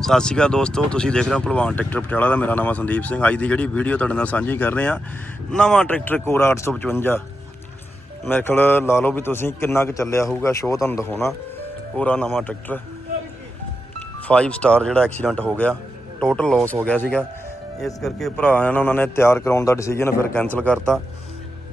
ਸਤਿ ਸ਼੍ਰੀ ਅਕਾਲ ਦੋਸਤੋ, ਤੁਸੀਂ ਦੇਖ ਰਹੇ ਹੋ ਭਲਵਾਨ ਟਰੈਕਟਰ ਪਟਿਆਲਾ ਦਾ, ਮੇਰਾ ਨਾਮ ਸੰਦੀਪ ਸਿੰਘ। ਅੱਜ ਦੀ ਜਿਹੜੀ ਵੀਡੀਓ ਤੁਹਾਡੇ ਨਾਲ ਸਾਂਝੀ ਕਰ ਰਹੇ ਆ ਨਵਾਂ ਟਰੈਕਟਰ ਕੋਰਾ 855 ਮੇਰੇ ਖਿਆਲ ਲਾ ਲਓ ਵੀ ਤੁਸੀਂ ਕਿੰਨਾ ਕੁ ਚੱਲਿਆ ਹੋਊਗਾ ਸ਼ੋਅ ਤੁਹਾਨੂੰ ਦਿਖਾਉਣਾ। ਕੋਰਾ ਨਵਾਂ ਟਰੈਕਟਰ। 5 ਸਟਾਰ ਜਿਹੜਾ ਐਕਸੀਡੈਂਟ ਹੋ ਗਿਆ ਟੋਟਲ ਲਾਸ ਹੋ ਗਿਆ ਸੀਗਾ। ਇਸ ਕਰਕੇ ਭਰਾ ਆ ਉਹਨਾਂ ਨੇ ਤਿਆਰ ਕਰਾਉਣ ਦਾ ਡਿਸੀਜਨ ਫਿਰ ਕੈਨਸਲ ਕਰਤਾ।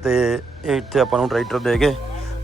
ਤੇ ਇਹ ਇੱਥੇ ਆਪਾਂ ਨੂੰ ਟਰੈਕਟਰ ਦੇ ਗਏ।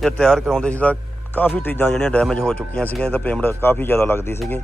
ਜੇ ਤਿਆਰ ਕਰਾਉਂਦੇ ਸੀ ਤਾਂ ਕਾਫੀ ਚੀਜ਼ਾਂ ਜਿਹੜੀਆਂ ਡੈਮੇਜ ਹੋ ਚੁੱਕੀਆਂ ਸੀਗੀਆਂ ਇਹ ਤਾਂ ਪੇਮੈਂਟ ਕਾਫੀ ਜ਼ਿਆਦਾ ਲੱਗਦੀ ਸੀਗੀ।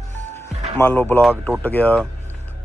ਮੰਨ ਲਓ ਬਲਾਕ ਟੁੱਟ ਗਿਆ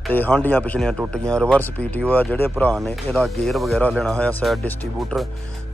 ਤੇ ਹਾਂਡੀਆਂ ਪਿਛਲੀਆਂ ਟੁੱਟ ਗਈਆਂ ਰਿਵਰਸ ਪੀਟੀਓ ਆ ਜਿਹੜੇ ਭਰਾ ਨੇ, ਇਹਦਾ ਗੇਅਰ ਵਗੈਰਾ ਲੈਣਾ ਹੋਇਆ ਸਾਈਡ ਡਿਸਟ੍ਰੀਬਿਊਟਰ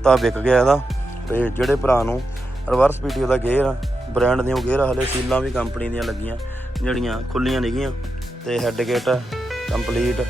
ਤਾਂ ਵਿਕ ਗਿਆ ਇਹਦਾ। ਤੇ ਜਿਹੜੇ ਭਰਾ ਨੂੰ ਰਿਵਰਸ ਪੀਟੀਓ ਦਾ ਗੇਅਰ ਬ੍ਰਾਂਡ ਦੀਆਂ ਗੇਅਰ ਹਲੇ ਸੀਲਾਂ ਵੀ ਕੰਪਨੀ ਦੀਆਂ ਲੱਗੀਆਂ, ਜਿਹੜੀਆਂ ਖੁੱਲੀਆਂ ਨੇਗੀਆਂ ਤੇ head gate complete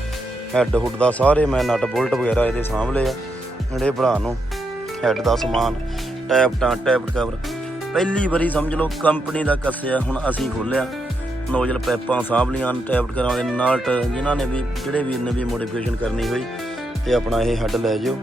head hood ਦਾ ਸਾਰੇ ਮੈਂ ਨਟ ਬੋਲਟ ਵਗੈਰਾ ਇਹਦੇ ਸਾਹਮਣੇ ਆ। ਜਿਹੜੇ ਭਰਾ ਨੂੰ ਹੈੱਡ ਦਾ ਸਮਾਨ ਟੈਪ ਟਾਂ ਟੈਪ ਕਵਰ ਪਹਿਲੀ ਵਾਰੀ ਸਮਝ ਲਓ ਕੰਪਨੀ ਦਾ ਕੱਸਿਆ, ਹੁਣ ਅਸੀਂ ਖੋਲਿਆ ਨੋਜ਼ਲ ਪੈਪਾਂ ਸਾਂਭ ਲੀਆਂ ਟੈਪ ਕਰਾਂ ਦੇ ਨਾਲਟ, ਜਿਨ੍ਹਾਂ ਨੇ ਵੀ ਜਿਹੜੇ ਵੀਰ ਨੇ ਵੀ ਮੋਡੀਫਿਕੇਸ਼ਨ ਕਰਨੀ ਹੋਈ, ਤੇ ਆਪਣਾ ਇਹ ਹੱਡ ਲੈ ਜਿਓ।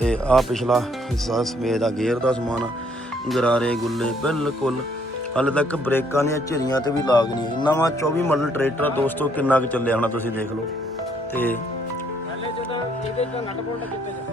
ਤੇ ਆਹ ਪਿਛਲਾ ਹਿੱਸਾ ਸਮੇਤ ਦਾ ਗੇਅਰ ਦਾ ਸਮਾਨ ਗਰਾਰੇ, ਗੁੱਲੇ, ਬਿਲਕੁਲ ਹਾਲੇ ਤੱਕ ਬ੍ਰੇਕਾਂ ਦੀਆਂ ਝਿਰੀਆਂ ਤੇ ਵੀ ਲਾਗ ਨਹੀਂ ਆਈ ਨਵਾਂ 24 ਮਾਡਲ ਟਰੈਕਟਰ ਆ, ਦੋਸਤੋ, ਕਿੰਨਾ ਕੁ ਚੱਲਿਆ ਹੋਣਾ ਤੁਸੀਂ ਦੇਖ ਲਓ। ਤੇ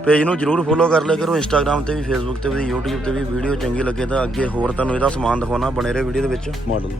ਪੇਜ ਨੂੰ ਜਰੂਰ ਫੋਲੋ ਕਰ ਲਿਆ ਕਰੋ ਇੰਸਟਾਗ੍ਰam ਤੇ ਵੀ ਫੇਸਬੁੱਕ ਤੇ ਵੀ, YouTube ਤੇ ਵੀ ਵੀਡੀਓ ਚੰਗੀ ਲੱਗੇ ਤਾਂ ਅੱਗੇ ਹੋਰ ਤੁਹਾਨੂੰ ਇਹਦਾ ਸਮਾਨ ਦਿਖਾਉਣਾ, ਬਣੇ ਰਹੇ ਵੀਡੀਓ ਦੇ ਵਿੱਚ ਮਾਡਲ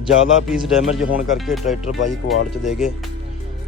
ਜ਼ਿਆਦਾ ਪੀਸ ਡੈਮੇਜ ਹੋਣ ਕਰਕੇ ਟਰੈਕਟਰ ਬਾਈ ਕੁਆੜ ਚ ਦੇ ਗਏ,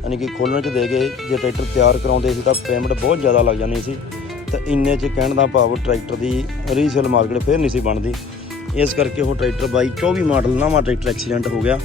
ਯਾਨੀ ਕਿ ਖੋਲਣ ਚ ਦੇ ਗਏ। ਜੇ ਟਰੈਕਟਰ ਤਿਆਰ ਕਰਾਉਂਦੇ ਸੀ ਤਾਂ ਪੇਮੈਂਟ ਬਹੁਤ ਜ਼ਿਆਦਾ ਲੱਗ ਜਾਣੀ ਸੀ। ਤਾਂ ਇੰਨੇ ਚ ਕਹਿਣ ਦਾ ਭਾਵ ਟਰੈਕਟਰ ਦੀ ਰੀਸੇਲ ਮਾਰਕੀਟ ਫੇਰ ਨਹੀਂ ਸੀ ਬਣਦੀ। ਇਸ ਕਰਕੇ ਉਹ ਟਰੈਕਟਰ ਬਾਈ 24 ਮਾਡਲ ਨਵਾਂ ਟਰੈਕਟਰ ਐਕਸੀਡੈਂਟ ਹੋ ਗਿਆ।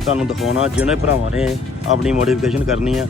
ਤੁਹਾਨੂੰ ਦਿਖਾਉਣਾ ਜਿਹੜੇ ਭਰਾਵਾਂ ਨੇ ਆਪਣੀ ਮੋਡੀਫਿਕੇਸ਼ਨ ਕਰਨੀ ਆ।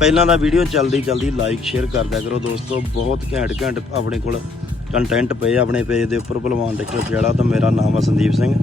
ਪਹਿਲਾਂ ਦਾ ਵੀਡੀਓ ਜਲਦੀ ਜਲਦੀ ਲਾਈਕ ਸ਼ੇਅਰ ਕਰ ਦਿਆ ਕਰੋ ਦੋਸਤੋ। ਬਹੁਤ ਘੈਂਟ ਘੈਂਟ ਆਪਣੇ ਕੋਲ ਕੰਟੈਂਟ ਪਏ ਆਪਣੇ ਪੇਜ ਦੇ ਉੱਪਰ ਭਲਵਾਨ ਟਰੈਕਟਰ ਪਟਿਆਲਾ ਤਾਂ ਮੇਰਾ ਨਾਮ ਆ ਸੰਦੀਪ ਸਿੰਘ।